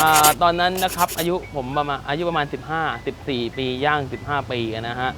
อตอนนั้นนะครับอายุผมประมาณอายุประมาณ 15 14 ปีย่าง 15 ปีนะฮะ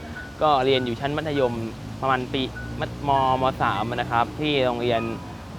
ก็เรียนอยู่ชั้นมัธยมประมาณปีมัธมมสามนะครับ ที่โรงเรียน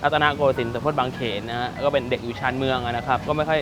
รัตนโกสินทร์สุพจน์บางเขนนะฮะก็เป็นเด็กอยู่ชานเมืองนะครับ ก็ไม่ค่อย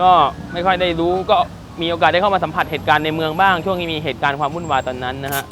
ก็ไม่ค่อยได้รู้ก็มีโอกาสได้เข้ามาสัมผัสเหตุการณ์ในเมืองบ้าง ช่วงที่มีเหตุการณ์ความวุ่นวายตอนนั้นนะฮะ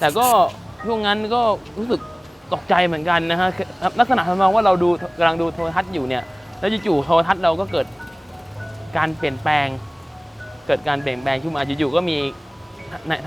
แต่ก็ช่วงนั้นก็รู้สึกตกใจเหมือนกันนะฮะลักษณะทำนองว่าเราดูกำลังดูโทรทัศน์อยู่เนี่ยแล้วจู่ๆโทรทัศน์เราก็เกิด การเปลี่ยนแปลง เกิดการเปลี่ยนแปลงขึ้นมาอยู่ๆก็มี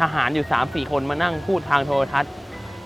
ทหารอยู่ 3 4 คนมานั่งพูดทางโทรทัศน์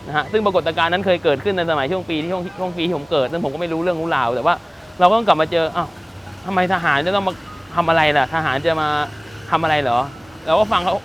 นะฮะซึ่งปรากฏการณ์นั้นเคยเกิดขึ้นในสมัยช่วงปีที่ช่วงช่วงปีที่ผมเกิดซึ่งผมก็ไม่รู้เรื่องรู้ราวแต่ว่าเราก็ต้องกลับมาเจออ้าวทำไมทหารจะต้องมาทำอะไรล่ะ ทหารจะมาทำอะไรเหรอเราก็ฟังเขา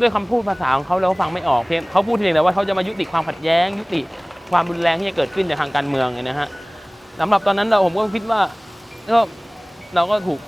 ด้วยคำพูดภาษาของเขาเราก็ฟังไม่ออกเพียงเขาพูดเพียงแต่ว่าเขาจะมายุติความขัดแย้ง ยุติความรุนแรงที่จะเกิดขึ้นจากทางการเมืองเนี่ยนะฮะสำหรับตอนนั้นเราผมก็คิดว่าก็เราก็ถูก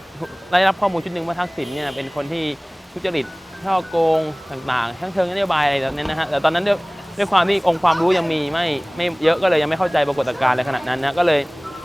ได้รับข้อมูลชุดหนึ่งว่าทักษิณเนี่ยเป็นคนที่ทุจริตช่อโกงต่างๆ ทั้งเชิงนโยบายอะไรแบบนี้นะฮะแต่ตอนนั้นด้วยด้วยความที่องค์ความรู้ยังมีไม่ไม่เยอะก็เลยยังไม่เข้าใจปรากฏการณ์ในขณะนั้นนะก็เลย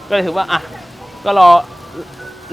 ก็เลยถือว่าอะก็รอ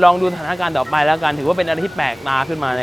ลองดูสถานการณ์ต่อไปแล้วกันถือว่าเป็นอะไรที่แปลกตาขึ้นมาใน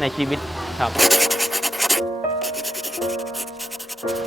ในชีวิตครับ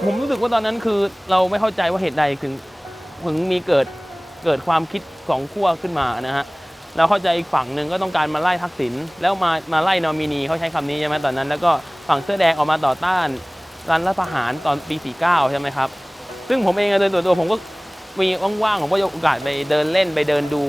ผมรู้สึกว่าตอนนั้นคือเราไม่เข้าใจว่าเหตุใดถึงถึงมีเกิดเกิดความคิดสองขั้วขึ้นมานะฮะ เราเข้าใจอีกฝั่งหนึ่งก็ต้องการมาไล่ทักษิณแล้วมามาไล่นอมินีเขาใช้คำนี้ใช่ไหมตอนนั้น แล้วก็ฝั่งเสื้อแดงออกมาต่อต้านรัฐประหารตอนปี 49 ใช่ไหมครับ ซึ่งผมเองโดยตัวตัวผมก็มีว่างๆผมก็มีโอกาสไปเดินเล่นไปเดินดู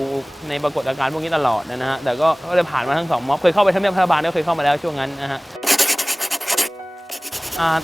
ในปรากฏการณ์พวกนี้ตลอดนะฮะแต่ก็เลยผ่านมาทั้งสองม็อบเคยเข้าไปทำเนียบรัฐบาลก็เคยเข้ามาแล้วช่วงนั้นนะฮะ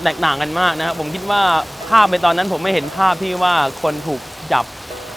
แตกต่างกันมากนะครับผมคิดว่าภาพในตอนนั้นผมไม่เห็นภาพที่ว่าคนถูกจับ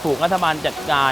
ถูกรัฐบาลจัดการ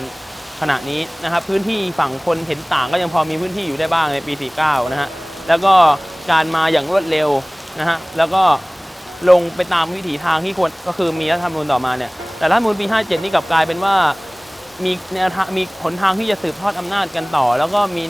ขณะนี้นะครับพื้นที่ฝั่งคนเห็นต่างก็ยังพอมีพื้นที่อยู่ได้บ้างในปี 49 นะฮะแล้วก็การมาอย่างรวดเร็วนะฮะแล้วก็ลงไปตามวิถีทางที่ควรก็คือมีรัฐธรรมนูญต่อมาเนี่ยแต่รัฐธรรมนูญปี 57 นี่กลับกลายเป็นว่ามีแนวทางมีหนทางที่จะสืบทอดอำนาจกันต่อ แล้วก็มี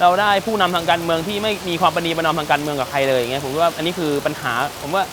เราได้ผู้นำทางการเมืองที่ไม่มีความปณีประนอมทางการเมืองกับใครเลยอย่างเงี้ยผมว่าอันนี้คือปัญหาผมว่า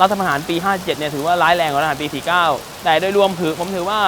รัฐประหารปี 57 เนี่ยถือว่าร้ายแรงกว่ารัฐประหารปี 49 แต่โดยรวมถือผมถือว่า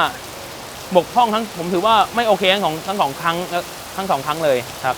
บกพร่องทั้งผมถือว่าไม่โอเคทั้งของทั้งสองครั้งทั้งสองครั้งเลยครับ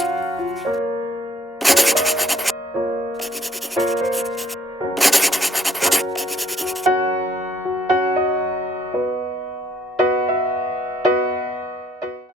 ค